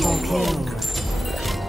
Double kill.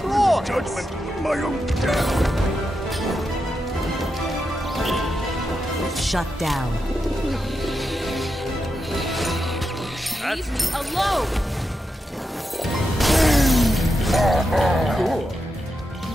Glorious. Judgment my own death. Shut down. Alone. Cool.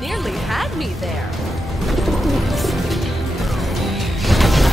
Nearly had me there.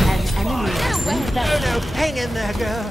An enemy. Hang in there, girl.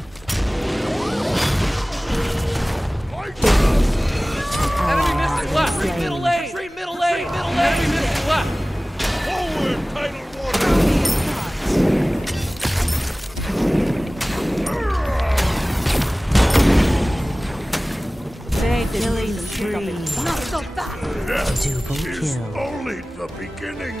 Killing spree. Not so fast! Death Double is kill. only the beginning.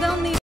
They'll need